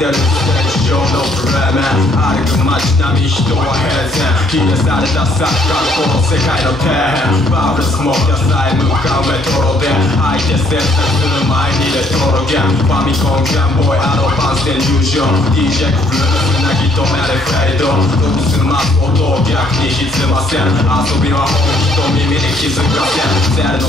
ってる日常のプレメン歩く街並み人は平然冷やされたサ錯覚この世界の底辺バブルスモーク野菜向かうメトロで相手選択する前にレトロゲンファミコンガンボーイアドバンスで入場 DJ クルーズズなぎ止めれフェードロブスマス音を逆に歪ません遊びは本気と耳に気づかせゼルの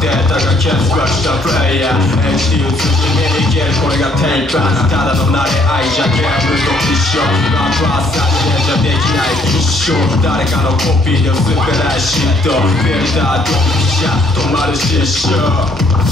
データが結合したプレイヤー HD 映し見に行けるこれがテイパーただの慣れ合いじゃゲームと一緒ラップは再現じゃできない一生誰かのコピーで薄っぺらい嫉妬フィルタードンピシャ止まる失笑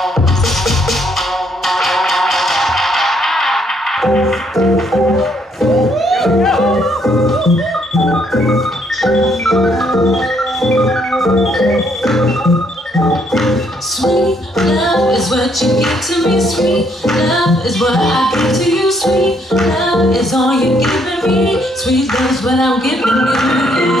you give to me, sweet love is what I give to you, sweet love is all you're giving me, sweet love is what I'm giving you.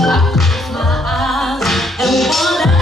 I close my eyes and wonder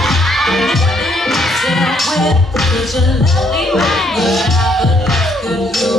if myself with your love ain't right, yeah, but it's.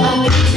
I need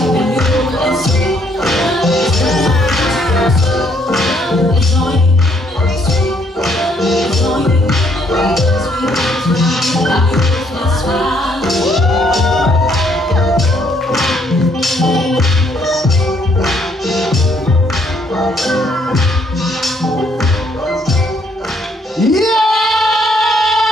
you.